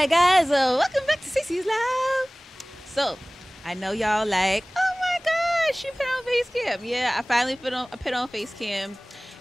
right, guys, uh, welcome back to Cece's Live. So, I know y'all like, oh my gosh, she put on face cam. Yeah, I finally put on I put on face cam,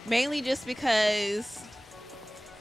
mainly just because,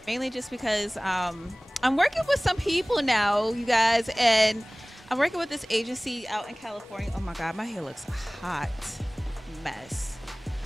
mainly just because um, I'm working with some people now, you guys, and I'm working with this agency out in California. Oh my God, my hair looks hot mess.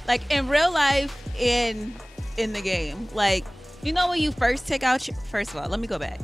Like in real life, in in the game, like you know when you first take out. Your, first of all, let me go back.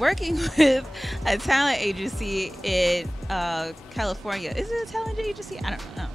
Working with a talent agency in uh, California. Is it a talent agency? I don't know.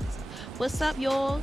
What's up, y'all?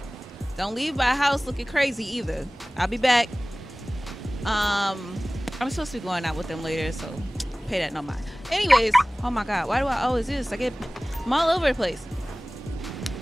Don't leave my house looking crazy either. I'll be back. Um, I'm supposed to be going out with them later, so pay that no mind. Anyways, oh my god, why do I always do this? I get I'm all over the place.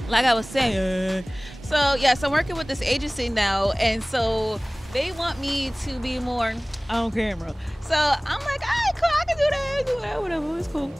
Like I was saying. So yes, I'm working with this agency now, and so they want me to be more on camera. So I'm like, all right, cool, I can do that, do that, whatever, it's cool.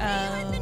um,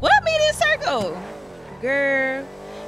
what meeting circle? Girl,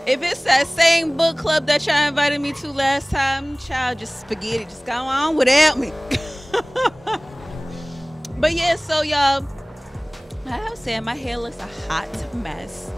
if it's that same book club that y'all invited me to last time, child, just spaghetti, just go on without me. but yeah, so y'all, like I was saying my hair looks a hot mess,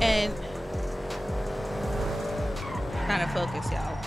and trying to focus, y'all.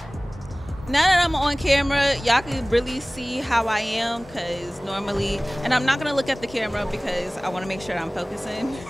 Now that I'm on camera, y'all can really see how I am, cause normally, and I'm not gonna look at the camera because I want to make sure I'm focusing.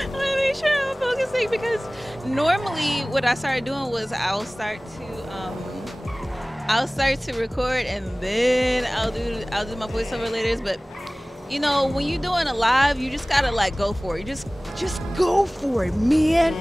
I want to make sure I'm focusing because normally what I started doing was I'll start to um, I'll start to record and then I'll do I'll do my voiceover later. But you know when you're doing a live, you just gotta like go for it. You just just go for it, man.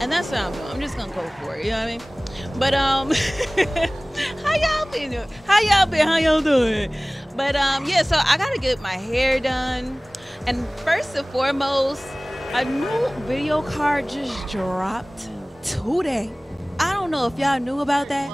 And that's what I'm doing. I'm just gonna go for it. You know what I mean? But um, how y'all been? How y'all been? How y'all doing? But um, yeah. So I gotta get my hair done, and first and foremost a new video card just dropped today. I don't know if y'all knew about that,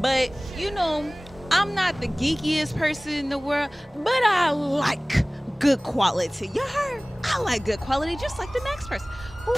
but you know, I'm not the geekiest person in the world, but I like good quality. You heard? I like good quality just like the next person. Oh,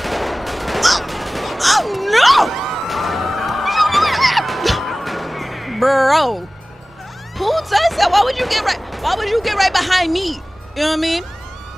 oh no! Bro. Who does that? Why would you get right? Why would you get right behind me? You know what I mean?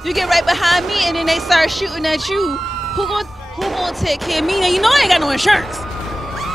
You get right behind me and then they start shooting at you. Who gonna who gonna take care of me? Now you know I ain't got no insurance.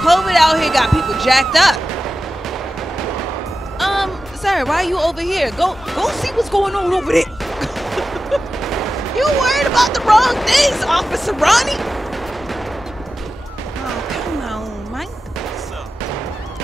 COVID out here got people jacked up. Um, sir, why are you over here? Go go see what's going on over there. You worried about the wrong things, Officer Ronnie. Oh, come on, Mike. What's up?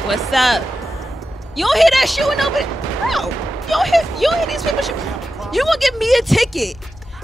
What's up? You don't hear that shooting over there? Bro, you don't hear you don't hear these people shooting. You gonna give me a ticket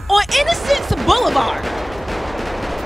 on Innocence Boulevard?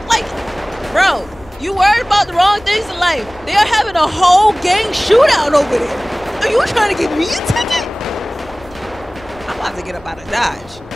Like, bro, you worried about the wrong things in life. They're having a whole gang shootout over there. Are you trying to give me a ticket? I'm about to get up out of Dodge.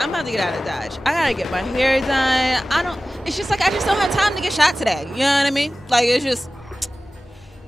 I'm about to get out of Dodge. I gotta get my hair done. I don't. It's just like I just don't have time to get shot today. You know what I mean? Like it's just,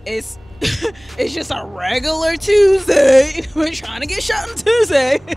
it's it's just a regular Tuesday. We're trying to get shot on Tuesday. you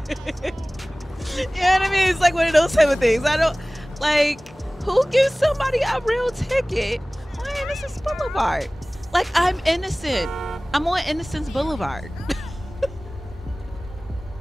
know what I mean? It's like one of those type of things. I don't like who gives somebody a real ticket on Innocence Boulevard. Like I'm innocent. I'm on Innocence Boulevard.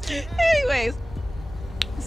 Anyways,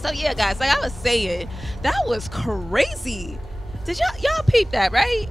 so yeah, guys, like I was saying, that was crazy. Did y'all y'all peep that, right?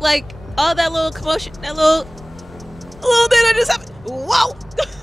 Like all that little commotion, that little little bit I just happened. Whoa.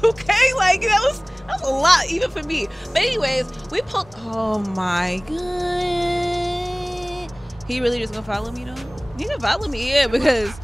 okay, like that was that was a lot even for me. But anyways, we pulled. Oh my god. He really just gonna follow me though? He can follow me, yeah, because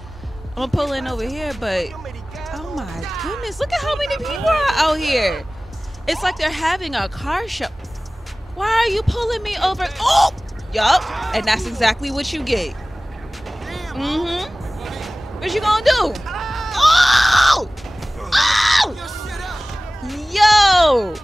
I'm gonna pull in over here. But oh my goodness, look at how many people are out here. It's like they're having a car show. Why are you pulling me over? Oh, yup. And that's exactly what you get. Mm-hmm. What you gonna do? Oh! Oh! Yo!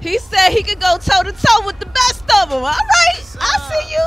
He said he could go toe to toe with the best of them. All right, I see you.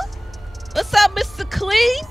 What's up, Mr. Clean?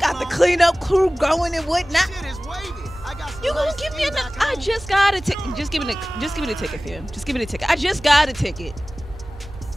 Got the cleanup crew going and whatnot. You gonna give me a? I just got a ticket. Just give me the. Just give me the ticket, fam. Just give me the ticket. I just got a ticket.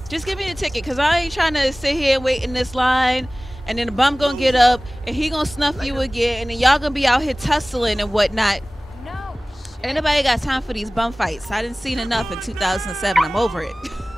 Just give me the ticket, cause I ain't trying to sit here and wait in this line and then the bum gonna get up and he gonna snuff you again and then y'all gonna be out here tussling and whatnot. No, Anybody got time for these bum fights? I didn't seen enough in 2007. I'm over it.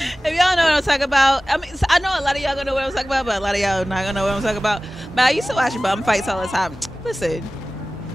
if y'all know what I'm talking about, I mean, I know a lot of y'all gonna know what I'm talking about, but a lot of y'all not gonna know what I'm talking about. But I used to watch bum fights all the time. Listen,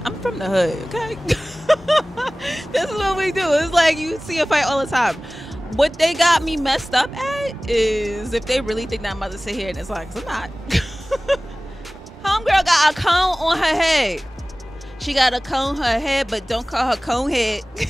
I'm from the hood, okay? this is what we do. It's like you see a fight all the time. What they got me messed up at is if they really think that I'm about to sit here and it's like, I'm not. Homegirl got a cone on her head. She got a cone her head, but don't call her cone head.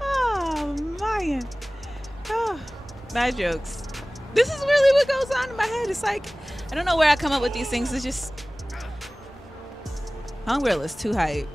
oh man. Oh, bad jokes. This is really what goes on in my head. It's like I don't know where I come up with these things. It's just Homegirl is too hype.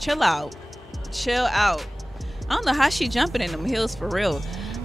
Chill out. Chill out. I don't know how she jumping in them hills for real.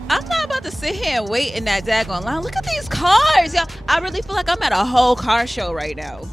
I'm not about to sit here and wait in that daggone line. Look at these cars, y'all. I really feel like I'm at a whole car show right now.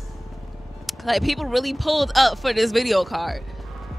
Like people really pulled up for this video card.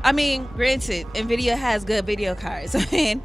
I mean, granted, Nvidia has good video cards. I mean,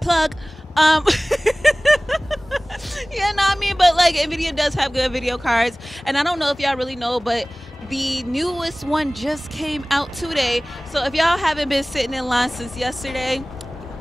plug. Um, yeah, no, I mean, but like Nvidia does have good video cards, and I don't know if y'all really know, but the newest one just came out today. So if y'all haven't been sitting in line since yesterday,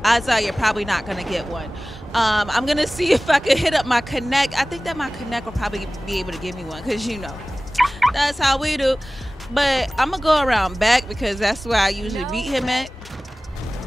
odds are you're probably not gonna get one. Um, I'm gonna see if I can hit up my Connect. I think that my Connect will probably be able to give me one because you know that's how we do. But I'm gonna go around back because that's where I usually meet him at.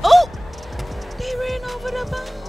Oh, they ran over the bone.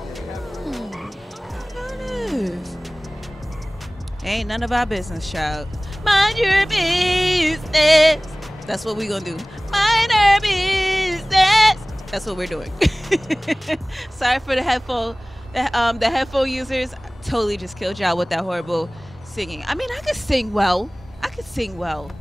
Ain't none of our business, child. Mind your business. That's what we're gonna do. Mind our business. That's what we're doing. Sorry for the headphone. The, um, the headphone users totally just killed y'all with that horrible singing. I mean, I could sing well. I could sing well.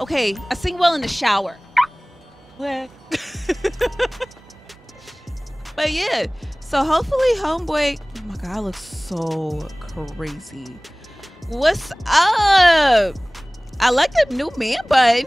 Okay, I sing well in the shower. but yeah, so hopefully, homeboy. Oh my god, I look so crazy. What's up? I like the new man bun.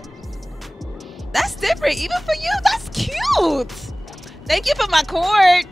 That's different, even for you. That's cute. Thank you for my cord.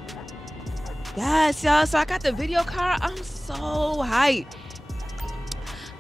Yes, y'all. So I got the video card. I'm so hyped.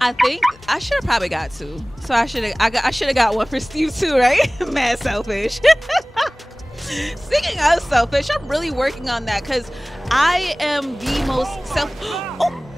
I think I should have probably got two. So I should have I got I should have got one for Steve too, right? Mad selfish. Speaking of selfish, I'm really working on that because I am the most self. Oh,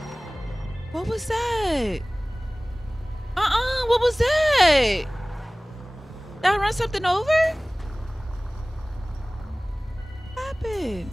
what was that? Uh-uh, what was that? Did I run something over? What happened?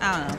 I don't know.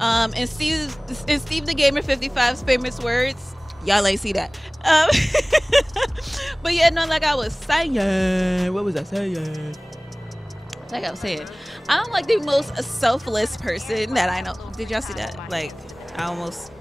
Um, and Steve, and Steve the Gamer 55's famous words. Y'all ain't see that. Um, but yeah, no, like I was saying, what was I saying? Like I was saying, I'm like the most selfless person that I know. Did y'all see that? Like, I almost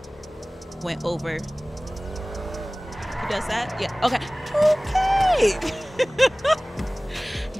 went over. Who does that? Yeah. Okay. Okay.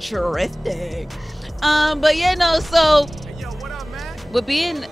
Drifting. Um, but yeah, no. So, hey, yo, up, with being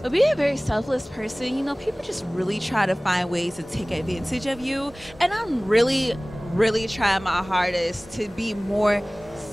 but being a very selfless person, you know, people just really try to find ways to take advantage of you. And I'm really, really trying my hardest to be more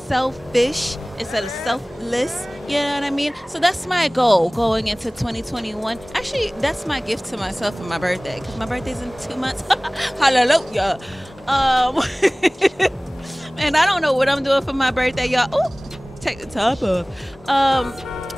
selfish instead of selfless. You know what I mean? So that's my goal going into 2021. Actually, that's my gift to myself for my birthday because my birthday's in two months. Hallelujah. Um, and I don't know what I'm doing for my birthday, y'all. Oh, take the top off. Um,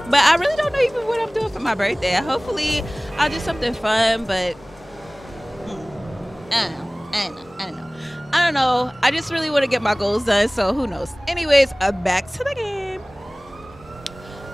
but I really don't know even what I'm doing for my birthday. Hopefully, I'll do something fun, but hmm, I don't know. I don't know. I don't know. I don't know. I just really want to get my goals done, so who knows? Anyways, uh, back to the game.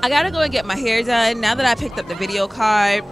I gotta go and get my hair done now that I picked up the video card.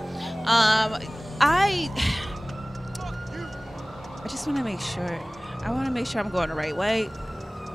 Um, I I just want to make sure. I want to make sure I'm going the right way.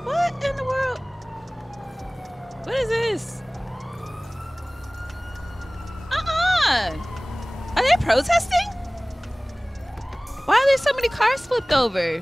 What in the world? What is this? Uh-uh. Are they protesting? Why are there so many cars flipped over?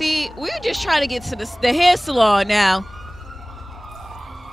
The we're just trying to get to the, the hair salon now.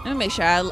Let me make sure I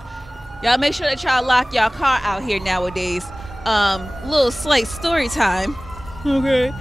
y'all make sure that y'all lock y'all car out here nowadays. Um, little slight story time. Okay.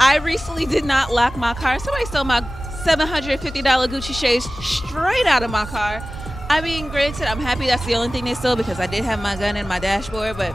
I recently did not lock my car. Somebody stole my $750 Gucci shades straight out of my car. I mean, granted, I'm happy that's the only thing they stole because I did have my gun in my dashboard, but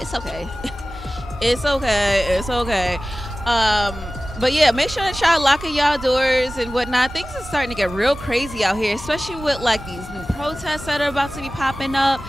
it's okay. it's okay. It's okay. Um, but yeah, make sure that y'all locking y'all doors and whatnot. Things are starting to get real crazy out here, especially with like these new protests that are about to be popping up.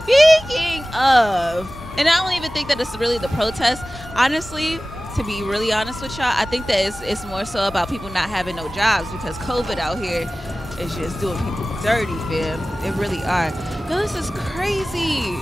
Speaking of, and I don't even think that it's really the protest. Honestly, to be really honest with y'all, I think that it's, it's more so about people not having no jobs because COVID out here is just doing people dirty, fam. It really are. Yo, this is crazy.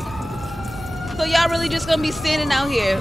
So y'all really just gonna be standing out here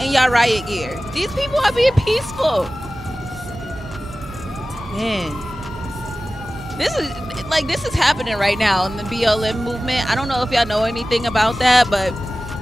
in y'all riot gear. These people are being peaceful. Man. This is like this is happening right now in the BLM movement. I don't know if y'all know anything about that, but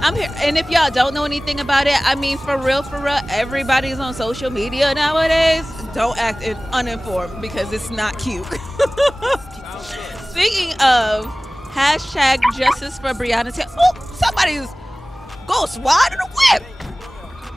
I'm here. And if y'all don't know anything about it, I mean, for real, for real, everybody's on social media nowadays. Don't act uninformed because it's not cute. Speaking of hashtag justice for Breonna Taylor, oh, somebody's ghost wide in a whip.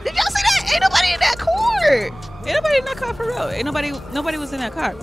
Did y'all see that? Ain't nobody in that car. Ain't nobody in that car for real. Ain't nobody. Nobody was in that car.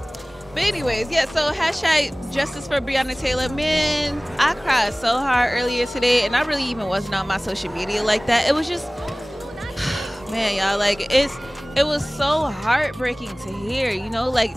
But anyways, yeah. So hashtag justice for Breonna Taylor. Man, I cried so hard earlier today, and I really even wasn't on my social media like that. It was just, man, y'all. Like it's. It was so heartbreaking to hear. You know, like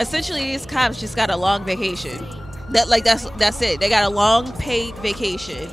essentially these cops just got a long vacation. That like that's that's it. They got a long paid vacation.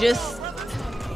Just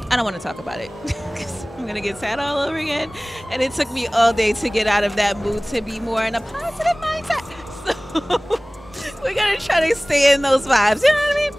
I don't want to talk about it. I'm gonna get sad all over again. And it took me all day to get out of that mood to be more in a positive mindset. So we're gonna try to stay in those vibes. You know what I mean?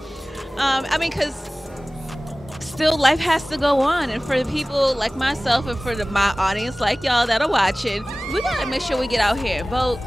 Um, I mean, cause still life has to go on, and for the people like myself and for the, my audience like y'all that are watching, we gotta make sure we get out here vote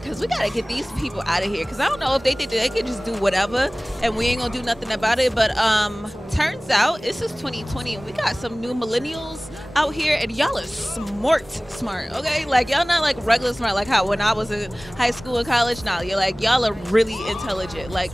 because we gotta get these people out of here. Because I don't know if they think they can just do whatever and we ain't gonna do nothing about it. But um, turns out this is 2020 and we got some new millennials out here, and y'all are smart, smart. Okay, like y'all not like regular smart, like how when I was in high school and college. Now you're like y'all are really intelligent. Like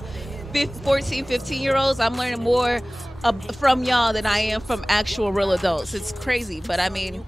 14, 15 year olds, I'm learning more uh, from y'all than I am from actual real adults. It's crazy, but I mean,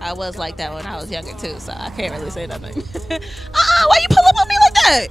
I was like that when I was younger too, so I can't really say nothing. uh-uh, why you pull up on me like that?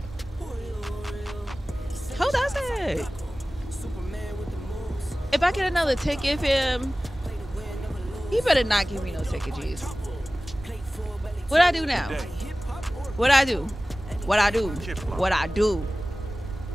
Hold on a sec. If I get another ticket, him, he better not give me no ticket, G's. What I do now? What I do? What I do? What I do?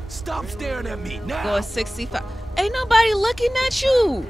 Stop staring at me now. Going 65. Ain't nobody looking at you.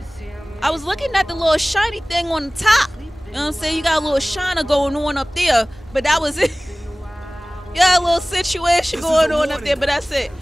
I was looking at the little shiny thing on the top. You know what I'm saying? You got a little shiner going on up there, but that was it. you got a little situation This going on up there, but that's it.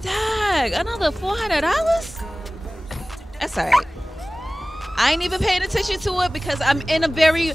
Dag, another four hundred dollars? That's all right. I ain't even paying attention to it because I'm in a very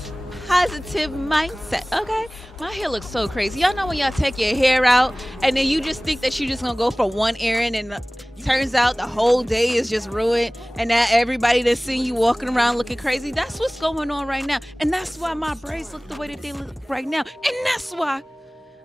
positive mindset. Okay, my hair looks so crazy. Y'all know when y'all take your hair out and then you just think that you're just gonna go for one errand and turns out the whole day is just ruined and now everybody that's seeing you walking around looking crazy. That's what's going on right now, and that's why my braids look the way that they look right now, and that's why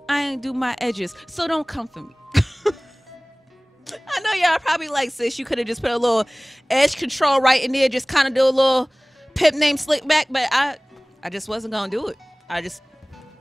I ain't do my edges. So don't come for me. I know y'all probably like, sis, you could have just put a little edge control right in there, just kind of do a little pimp name slick back, but I, I just wasn't gonna do it. I just,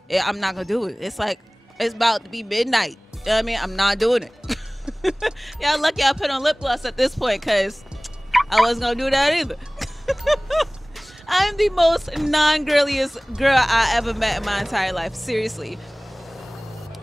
yeah, I'm not gonna do it. It's like it's about to be midnight. You know what I mean, I'm not doing it. y'all lucky I put on lip gloss at this point, cause I wasn't gonna do that either. I'm the most non-girliest girl I ever met in my entire life. Seriously.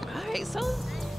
All right, so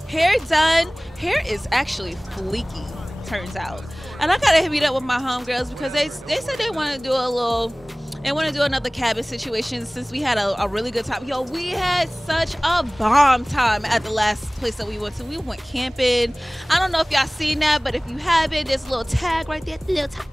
hair done. Hair is actually fleeky, turns out. And I gotta hit me up with my homegirls because they they said they want to do a little, they want to do another cabin situation since we had a, a really good time. Yo, we had such a bomb time at the last place that we went to. We went camping. I don't know if y'all seen that, but if you haven't, there's a little tag right there, the little.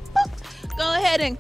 Go ahead and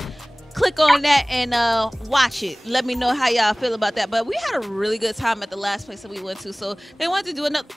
click on that and uh, watch it. Let me know how y'all feel about that. But we had a really good time at the last place that we went to. So they wanted to do another.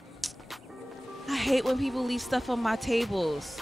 I hate when people leave stuff on my tables.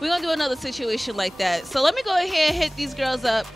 We're gonna do another situation like that. So let me go ahead and hit these girls up.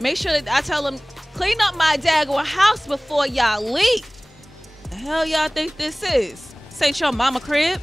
Make sure that I tell them clean up my daggone house before y'all leave. The hell y'all think this is? This ain't your mama crib.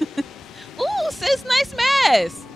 Ooh, sis, nice mask.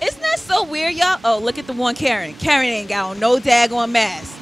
Isn't that so weird, y'all? Oh, look at the one Karen. Karen ain't got on no daggone mask.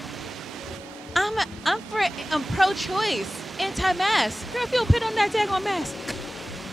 I'm a, I'm for I'm pro-choice, anti-mask. Girl, if you don't put on that daggone mask.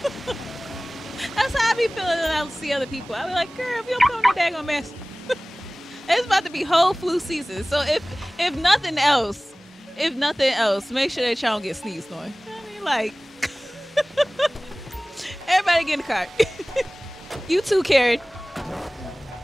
That's how I be feeling when I see other people. I be like, girl, if you don't put on that daggone mask. It's about to be whole flu season. So if if nothing else, if nothing else, make sure that y'all don't get sneezed on. I mean, like, everybody get in the car. you too, Karen.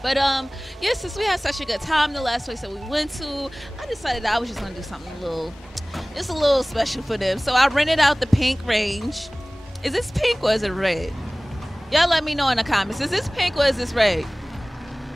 But um, yeah, since we had such a good time the last place that we went to, I decided that I was just gonna do something a little, just a little special for them. So I rented out the pink range. Is this pink or is it red? Y'all let me know in the comments. Is this pink or is this red?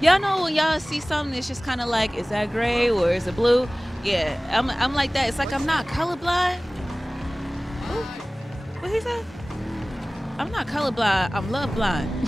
Y'all know when y'all see something, it's just kind of like, is that gray or is it blue? Yeah, I'm, I'm like that. It's like I'm not colorblind. What he said? I'm not colorblind. I'm love blind.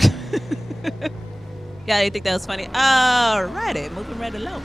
Didn't think that was funny. Alrighty, moving right along.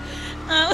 Um,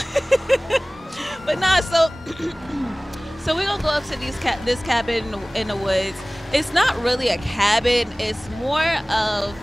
but nah, so so we're gonna go up to these ca- this cabin in the, in the woods. It's not really a cabin. It's more of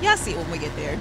y'all see it when we get there.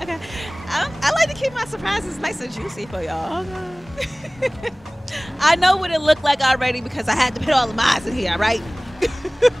Okay, I, I like to keep my surprises nice and juicy for y'all. Okay. I know what it looked like already because I had to put all the eyes in here, right?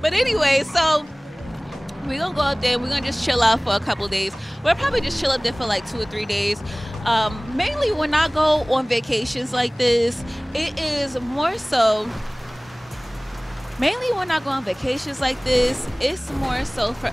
but anyway, so we're gonna go up there we're gonna just chill out for a couple days we'll probably just chill up there for like two or three days um, mainly when i go on vacations like this it is more so mainly when i go on vacations like this it's more so for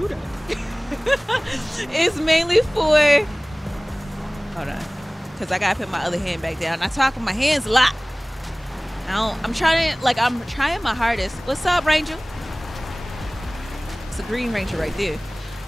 do that. it's mainly for hold on because i gotta put my other hand back down i talk with my hands a lot I don't, I'm trying to like I'm trying my hardest. What's up, Ranger? It's a green ranger right there.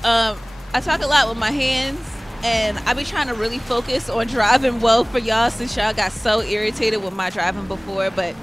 Um, I talk a lot with my hands, and I be trying to really focus on driving well for y'all since y'all got so irritated with my driving before. But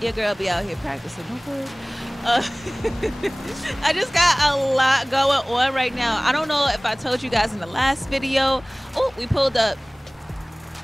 your girl be out here practicing. Don't worry. Uh, I just got a lot going on right now. I don't know if I told you guys in the last video. Oh, we pulled up.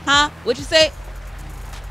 Huh? What'd you say?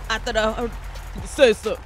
I thought I say so.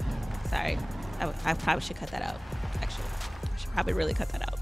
Sorry. I, I probably should cut that out. Actually, I should probably really cut that out.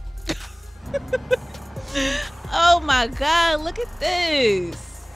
oh my God, look at this.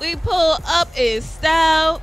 We pull up in style.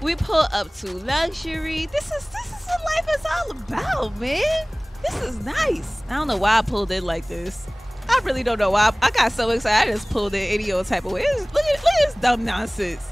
We pull up to luxury. This is this is what life is all about, man. This is nice. I don't know why I pulled it like this. I really don't know why. I got so excited. I just pulled it any old type of way. It's- look at look at this dumb nonsense.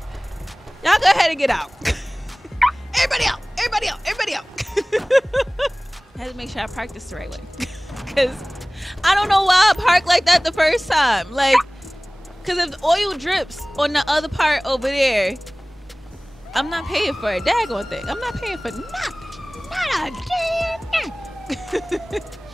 Y'all go ahead and get out. everybody out. Everybody out. Everybody out. I had to make sure I parked this the right way. Cause I don't know why I parked like that the first time. Like, cause if the oil drips on the other part over there, I'm not paying for a daggone thing. I'm not paying for nothing. Not.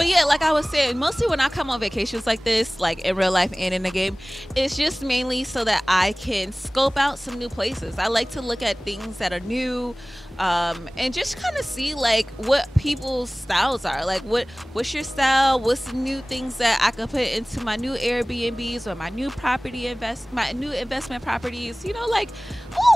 But yeah, like I was saying, mostly when I come on vacations like this, like in real life and in the game, it's just mainly so that I can scope out some new places. I like to look at things that are new, um, and just kind of see like what people's styles are. Like what what's your style? What's the new things that I can put into my new Airbnbs or my new property invest my new investment properties? You know, like,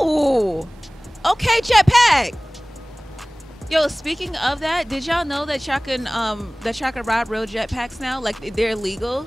ooh, okay, jetpack. Yo, speaking of that, did y'all know that y'all can um that y'all can ride real jetpacks now? Like they're legal.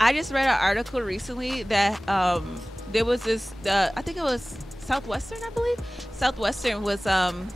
I just read an article recently that um there was this uh, I think it was Southwestern, I believe. Southwestern was um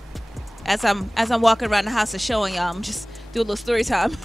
as I'm as I'm walking around the house and showing y'all, I'm just do a little story time.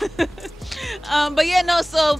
um, but yeah, no, so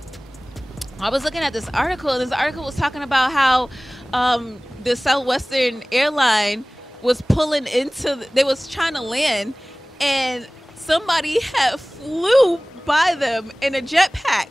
I was looking at this article, this article was talking about how um, the Southwestern airline was pulling into, they was trying to land, and somebody had flew by them in a jetpack.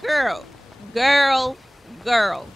Girl, girl, girl.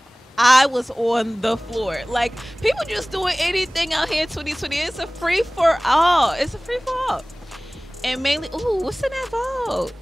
I was on the floor. Like people just doing anything out here in 2020. It's a free for all. It's a free for all. And mainly, ooh, what's in that vault?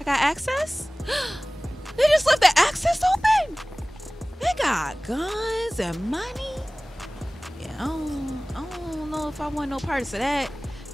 I got access. They just left the access open. They got guns and money. Yeah, don't, know if I want no parts of that.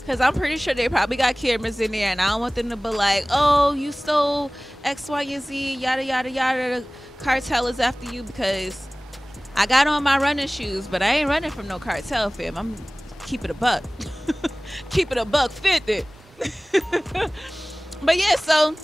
Cause I'm pretty sure they probably got cameras in there, and I don't want them to be like, "Oh, you stole X, Y, and Z, yada yada yada." The cartel is after you because I got on my running shoes, but I ain't running from no cartel, fam. I'm keep it a buck, keep it a buck fifty. but yeah, so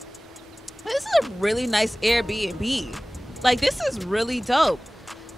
this is a really nice Airbnb. Like this is really dope.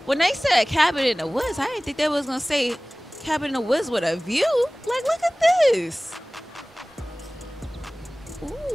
When they said cabin in the woods, I didn't think they was gonna say cabin in the woods with a view. Like, look at this.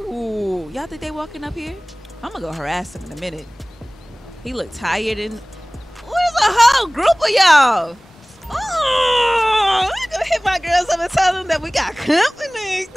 Ooh, y'all think they walking up here? I'm gonna go harass him in a minute. He looked tired and where's a whole group of y'all? Oh, I'm gonna hit my girls up and tell them that we got company.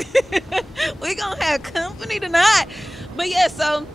we gonna have company tonight. But yeah, so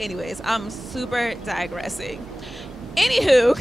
anyways, I'm super digressing. Anywho,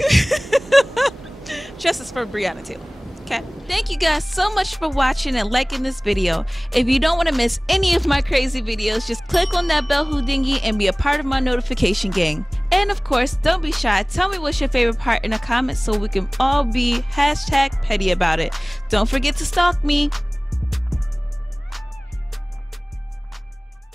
justice for Breonna Taylor. Okay. Thank you guys so much for watching and liking this video. If you don't want to miss any of my crazy videos, just click on that bell houdingy and be a part of my notification gang. And of course, don't be shy. Tell me what's your favorite part in the comments so we can all be hashtag petty about it. Don't forget to stalk me.